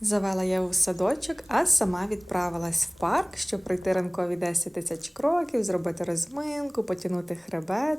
Завела я у садочок, а сама відправилась в парк, щоб пройти ранкові 10 тисяч кроків, зробити розминку, потягнути хребет.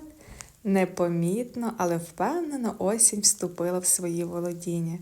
Непомітно, але впевнено, осінь вступила в свої володіння.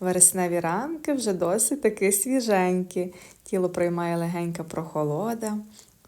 Вересневі ранки вже досить таки свіженькі, тіло приймає легенька прохолода,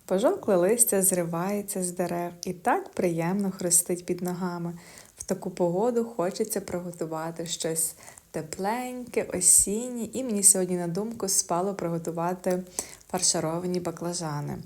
пожовкле листя зривається з дерев і так приємно хрустить під ногами. В таку погоду хочеться приготувати щось тепленьке, осіннє, і мені сьогодні на думку спало приготувати фаршировані баклажани.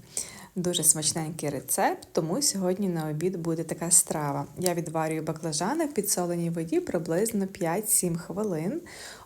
Дуже смачненький рецепт, тому сьогодні на обід буде така страва. Я відварюю баклажани в підсоленій воді приблизно 5-7 хвилин.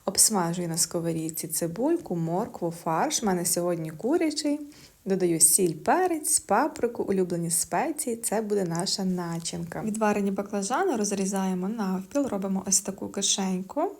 Обсмажую на сковорідці цибульку, моркву, фарш. У мене сьогодні курячий. Додаю сіль, перець, паприку, улюблені спеції. Це буде наша начинка. Відварені баклажани розрізаємо навпіл, робимо ось таку кишеньку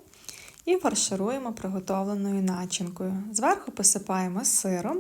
і фаршируємо приготовленою начинкою. Зверху посипаємо сиром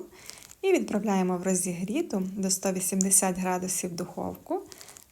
і відправляємо в розігріту до 180 градусів духовку.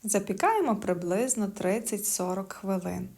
Запікаємо приблизно 30-40 хвилин.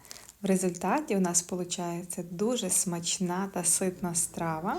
В результаті у нас виходить дуже смачна та ситна страва.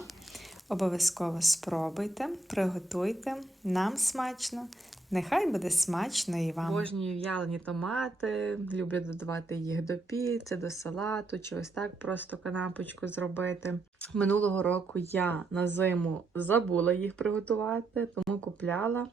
Обов'язково спробуйте, приготуйте, нам смачно. Нехай буде смачно і вам. Обожнюю в'ялені томати, люблю додавати їх до піци, до салату, чи ось так просто канапочку зробити. Минулого року я на зиму забула їх приготувати, тому купляла.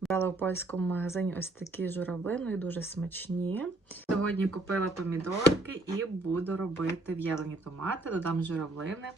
Брала в польському магазині ось такі журавлини, дуже смачні. Сьогодні купила помідорки і буду робити в'ялені томати, додам журавлини.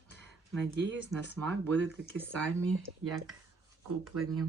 Надіюсь, на смак будуть такі самі, як куплені.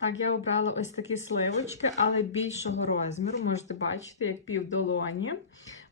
Так, я обрала ось такі сливочки, але більшого розміру. Можете бачити, як пів долоні.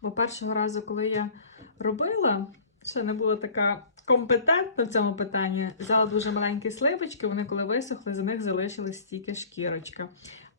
Бо першого разу, коли я робила, ще не була така компетентна в цьому питанні. Взяла дуже маленькі сливочки, вони коли висохли, за них залишилась тільки шкірочка.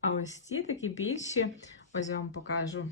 А ось ці такі більші, ось я вам покажу,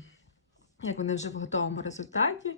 як вони вже в готовому результаті.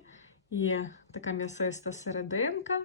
Є така м'ясиста серединка,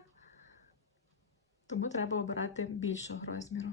тому треба обирати більшого розміру.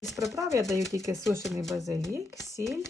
Із приправ я даю тільки сушений базилік, сіль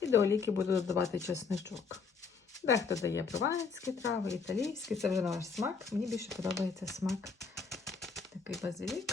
і до оліки буду додавати чесничок. Дехто дає прованські трави, італійські, це вже на ваш смак. Мені більше подобається смак такий базилік,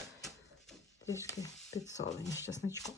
трішки підсолені з чесничком.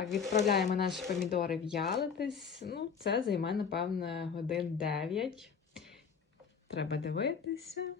Так, відправляємо наші помідори в'ялитись. Ну, це займе, напевно, годин 9. Треба дивитися.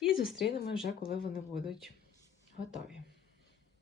І зустрінемо вже, коли вони будуть готові.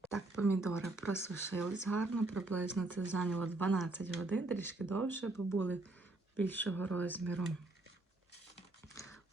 Так, помідори просушились гарно, приблизно це зайняло 12 годин, трішки довше, бо були більшого розміру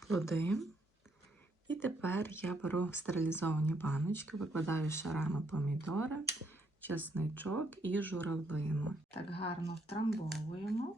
плоди. І тепер я беру стерилізовані баночки, викладаю шарами помідори чесничок і журавлину. Так гарно втрамбовуємо.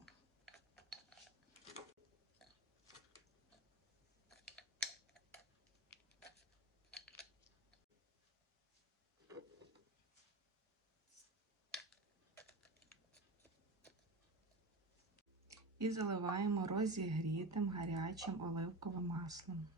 І заливаємо розігрітим гарячим оливковим маслом.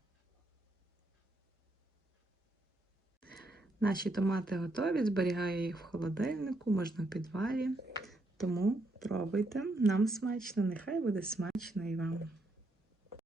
Наші томати готові, зберігаю їх в холодильнику, можна в підвалі. Тому пробуйте, нам смачно, нехай буде смачно і вам.